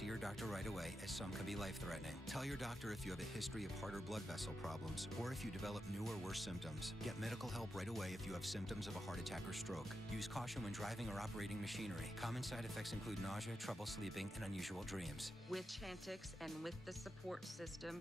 see your doctor right away, as some can be life-threatening. Tell your doctor if you have a history of heart or blood vessel problems, or if you develop new or worse symptoms. Get medical help right away if you have symptoms of a heart attack or stroke. Use caution when driving or operating machinery. Common side effects include nausea, trouble sleeping, and unusual dreams. With Chantix and with the support system,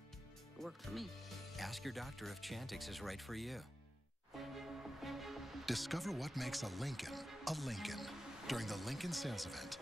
it worked for me. Ask your doctor if Chantix is right for you. Discover what makes a Lincoln a Lincoln during the Lincoln Sales Event.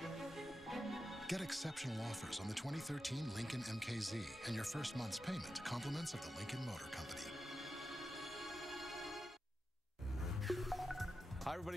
Get exceptional offers on the 2013 Lincoln MKZ and your first month's payment compliments of the Lincoln Motor Company.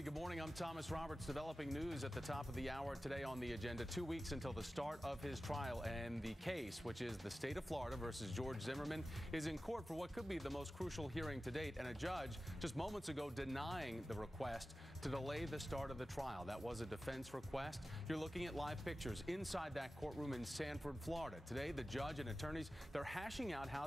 Hi, everybody. Good morning. I'm Thomas Roberts. Developing news at the top of the hour today on the agenda. Two weeks until the start of his trial, and the case, which is the state of Florida versus George Zimmerman, is in court for what could be the most crucial hearing to date. And a judge just moments ago denying the request to delay the start of the trial. That was a defense request. You're looking at live pictures inside that courtroom in Sanford, Florida. Today, the judge and attorneys they're hashing out how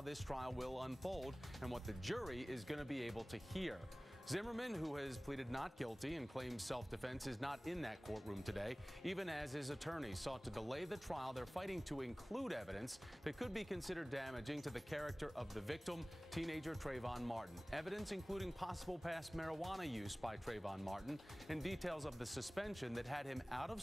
this trial will unfold and what the jury is going to be able to hear. Zimmerman, who has pleaded not guilty and claims self-defense, is not in that courtroom today, even as his attorneys sought to delay the trial. They're fighting to include evidence that could be considered damaging to the character of the victim, teenager Trayvon Martin. Evidence including possible past marijuana use by Trayvon Martin and details of the suspension that had him out of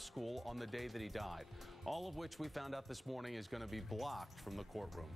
school on the day that he died. All of which we found out this morning is going to be blocked from the courtroom.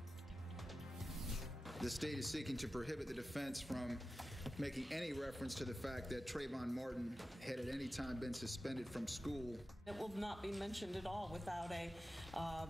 The state is seeking to prohibit the defense from making any reference to the fact that Trayvon Martin had at any time been suspended from school. It will not be mentioned at all without a uh,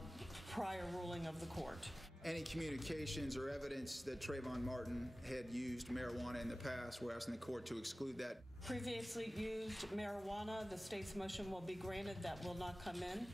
prior ruling of the court. Any communications or evidence that Trayvon Martin had used marijuana in the past, we're asking the court to exclude that. Previously used marijuana, the state's motion will be granted. That will not come in.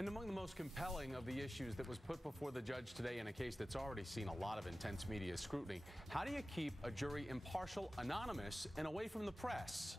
And among the most compelling of the issues that was put before the judge today in a case that's already seen a lot of intense media scrutiny, how do you keep a jury impartial, anonymous, and away from the press?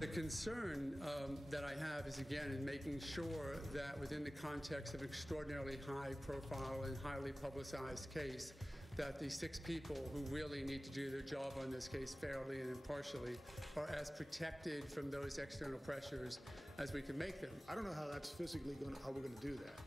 The concern um, that I have is, again, in making sure that within the context of an extraordinarily high profile and highly publicized case, that the six people who really need to do their job on this case fairly and impartially are as protected from those external pressures as we can make them. I don't know how that's physically going to, how we're going to do that.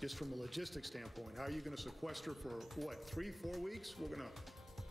Just from a logistics standpoint, how are you going to sequester for what, three, four weeks? We're going to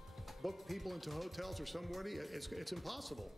book people into hotels or somewhere. It's, it's impossible.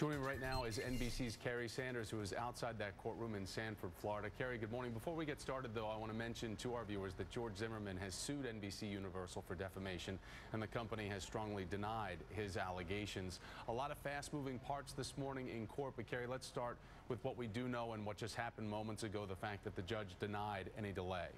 Joining me right now is NBC's Kerry Sanders, who is outside that courtroom in Sanford, Florida. Kerry, good morning. Before we get started, though, I want to mention to our viewers that George Zimmerman has sued NBC Universal for defamation, and the company has strongly denied his allegations. A lot of fast-moving parts this morning in court, but Kerry, let's start with what we do know and what just happened moments ago, the fact that the judge denied any delay.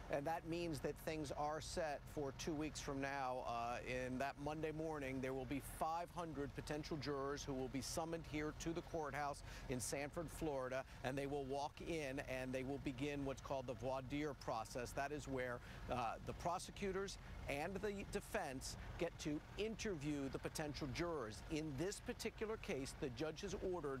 And that means that things are set for two weeks from now. Uh, in that Monday morning, there will be 500 potential jurors who will be summoned here to the courthouse in Sanford, Florida, and they will walk in and they will begin what's called the voir dire process. That is where uh, the prosecutors and the defense get to interview the potential jurors. In this particular case, the judge has ordered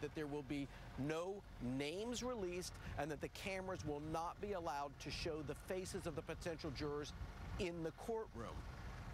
that there will be no names released and that the cameras will not be allowed to show the faces of the potential jurors in the courtroom.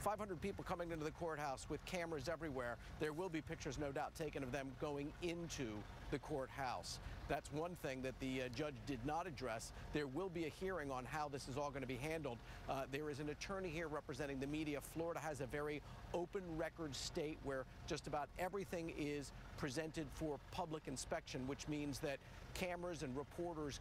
500 people coming into the courthouse with cameras everywhere. There will be pictures, no doubt, taken of them going into the courthouse. That's one thing that the uh, judge did not address. There will be a hearing on how this is all going to be handled. Uh, there is an attorney here representing the media. Florida has a very open record state where just about everything is presented for public inspection, which means that cameras and reporters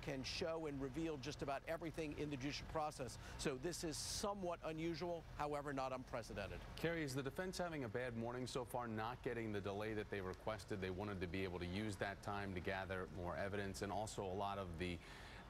can show and reveal just about everything in the judicial process. So this is somewhat unusual, however, not unprecedented. Kerry, is the defense having a bad morning so far, not getting the delay that they requested? They wanted to be able to use that time to gather more evidence and also a lot of the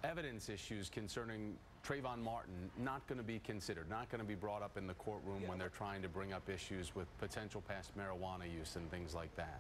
evidence issues concerning Trayvon Martin not going to be considered, not going to be brought up in the courtroom yeah. when they're trying to bring up issues with potential past marijuana use and things like that.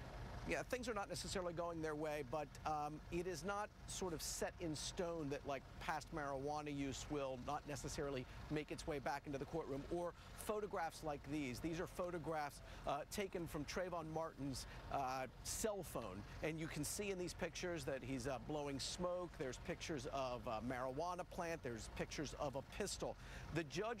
Yeah, things are not necessarily going their way, but um, it is not sort of set in stone that like past marijuana use will not necessarily make its way back into the courtroom or photographs like these. These are photographs uh, taken from Trayvon Martin's uh, cell phone, and you can see in these pictures that he's uh, blowing smoke. There's pictures of a marijuana plant. There's pictures of a pistol. The judge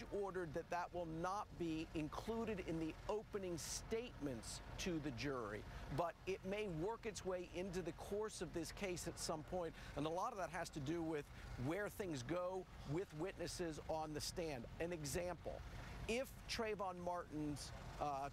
ordered that that will not be included in the opening statements to the jury, but it may work its way into the course of this case at some point, and a lot of that has to do with where things go with witnesses on the stand. An example, if Trayvon Martin's uh,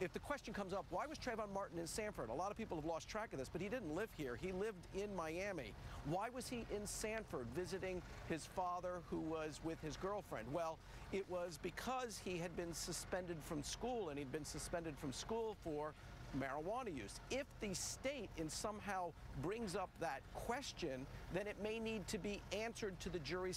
if the question comes up, why was Trayvon Martin in Sanford? A lot of people have lost track of this, but he didn't live here. He lived in Miami. Why was he in Sanford visiting his father who was with his girlfriend? Well, it was because he had been suspended from school and he'd been suspended from school for marijuana use. If the state in somehow brings up that question, then it may need to be answered to the jury's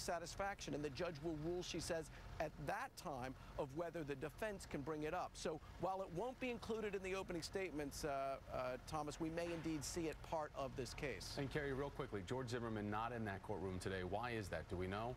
satisfaction, and the judge will rule, she says, at that time of whether the defense can bring it up. So while it won't be included in the opening statements, uh, uh, Thomas, we may indeed see it part of this case. And Kerry, real quickly, George Zimmerman not in that courtroom today. Why is that? Do we know?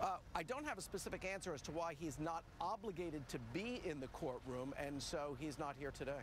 Uh, I don't have a specific answer as to why he's not obligated to be in the courtroom, and so he's not here today.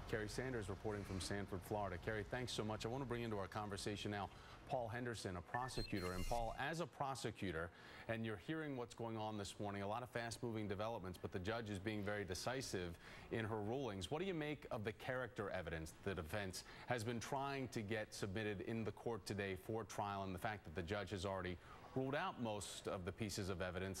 Kerry Sanders reporting from Sanford, Florida. Kerry, thanks so much. I want to bring into our conversation now Paul Henderson, a prosecutor. And Paul, as a prosecutor, and you're hearing what's going on this morning, a lot of fast-moving developments, but the judge is being very decisive in her rulings. What do you make of the character evidence the defense has been trying to get submitted in the court today for trial and the fact that the judge has already ruled out most of the pieces of evidence,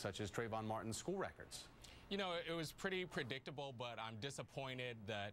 such as Trayvon Martin's school records? You know, it was pretty predictable, but I'm disappointed that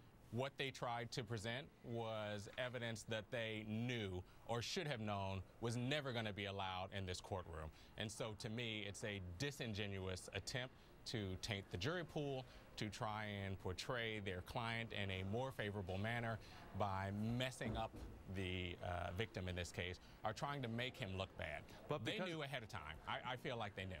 what they tried to present was evidence that they knew or should have known was never going to be allowed in this courtroom. And so to me, it's a disingenuous attempt to taint the jury pool, to try and portray their client in a more favorable manner by messing up the uh, victim in this case, are trying to make him look bad. But they knew ahead of time. I, I feel like they knew.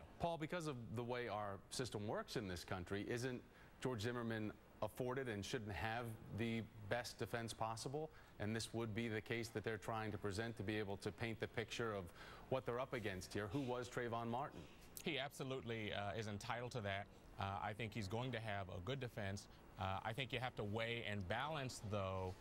Paul, because of the way our system works in this country, isn't George Zimmerman afforded and shouldn't have the best defense possible. And this would be the case that they're trying to present to be able to paint the picture of what they're up against here. Who was Trayvon Martin? He absolutely uh, is entitled to that. Uh, I think he's going to have a good defense. Uh, I think you have to weigh and balance, though,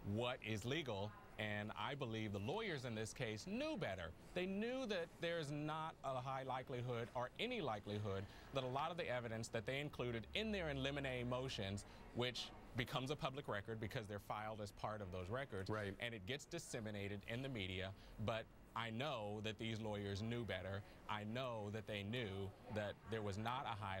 what is legal and I believe the lawyers in this case knew better. They knew that there's not a high likelihood or any likelihood that a lot of the evidence that they included in their in limine motions, which becomes a public record because they're filed as part of those records, right. and it gets disseminated in the media, but I know that these lawyers knew better. I know that they knew that there was not a high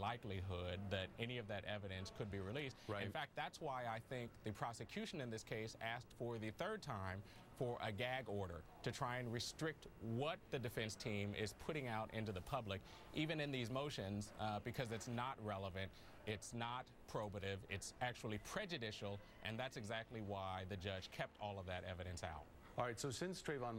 likelihood that any of that evidence could be released. Right. In fact, that's why I think the prosecution in this case asked for the third time for a gag order to try and restrict what the defense team is putting out into the public, even in these motions, uh, because it's not relevant, it's not probative, it's actually prejudicial, and that's exactly why the judge kept all of that evidence out. All right, so since Trayvon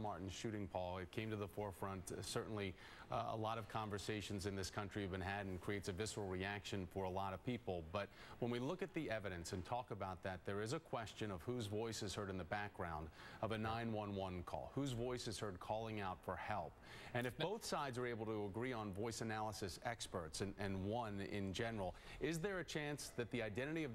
Martin's shooting, Paul, it came to the forefront. Uh, certainly, uh, a lot of conversations in this country have been had and creates a visceral reaction for a lot of people. But when we look at the evidence and talk about that, there is a question of whose voice is heard in the background of a 911 call, whose voice is heard calling out for help. And if both sides are able to agree on voice analysis experts and, and one in general, is there a chance that the identity of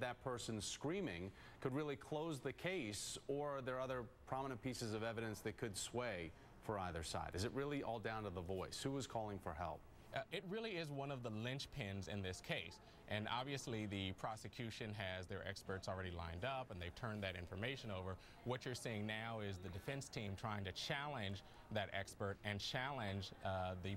that person screaming could really close the case, or are there other prominent pieces of evidence that could sway for either side? Is it really all down to the voice? Who was calling for help? Uh, it really is one of the linchpins in this case. And obviously, the prosecution has their experts already lined up and they've turned that information over. What you're seeing now is the defense team trying to challenge that expert and challenge uh, the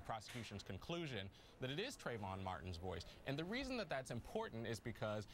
prosecution's conclusion that it is Trayvon Martin's voice. And the reason that that's important is because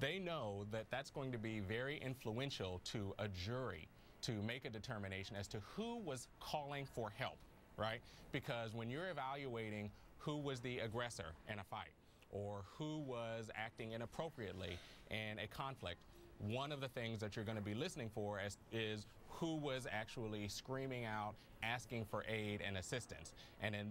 they know that that's going to be very influential to a jury to make a determination as to who was calling for help, right? Because when you're evaluating who was the aggressor in a fight or who was acting inappropriately in a conflict, one of the things that you're going to be listening for is, is who was actually screaming out, asking for aid and assistance. And in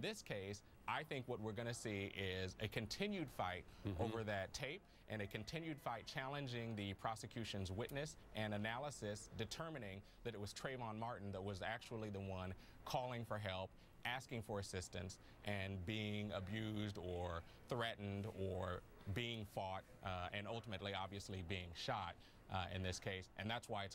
this case, I think what we're going to see is a continued fight mm-hmm. over that tape and a continued fight challenging the prosecution's witness and analysis, determining that it was Trayvon Martin that was actually the one calling for help, asking for assistance, and being abused or threatened or being fought, uh, and ultimately, obviously, being shot uh, in this case. And that's why it's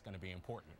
going to be important.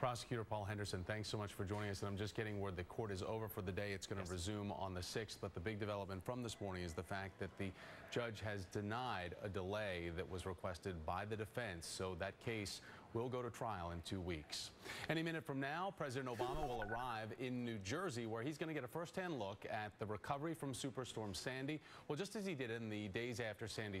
Prosecutor Paul Henderson, thanks so much for joining us. And I'm just getting word the court is over for the day. It's going to yes. resume on the 6th. But the big development from this morning is the fact that the judge has denied a delay that was requested by the defense. So that case will go to trial in two weeks. Any minute from now, President Obama will arrive in New Jersey, where he's going to get a firsthand look at the recovery from Superstorm Sandy. Well, just as he did in the days after Sandy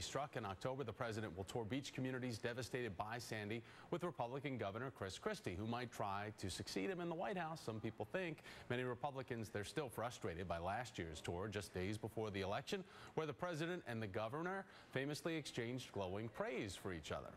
struck in October, the president will tour beach communities devastated by Sandy with Republican Governor Chris Christie, who might try to succeed him in the White House. Some people think. Many Republicans, they're still frustrated by last year's tour, just days before the election, where the president and the governor famously exchanged glowing praise for each other.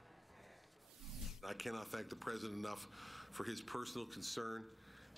I cannot thank the president enough for his personal concern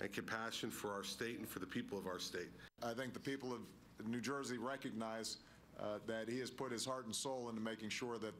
and compassion for our state and for the people of our state. I think the people of New Jersey recognize uh, that he has put his heart and soul into making sure that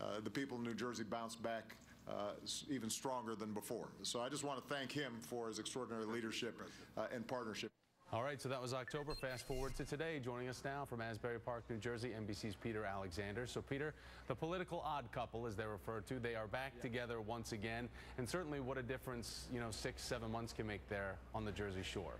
uh, the people of New Jersey bounce back uh, even stronger than before. So I just want to thank him for his extraordinary leadership uh, and partnership. All right, so that was October. Fast forward to today. Joining us now from Asbury Park, New Jersey, NBC's Peter Alexander. So, Peter, the political odd couple, as they're referred to, they are back together once again. And certainly, what a difference, you know, six, seven months can make there on the Jersey Shore.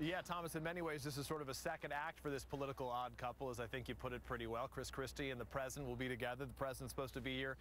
Yeah, Thomas, in many ways, this is sort of a second act for this political odd couple, as I think you put it pretty well. Chris Christie and the president will be together. The president's supposed to be here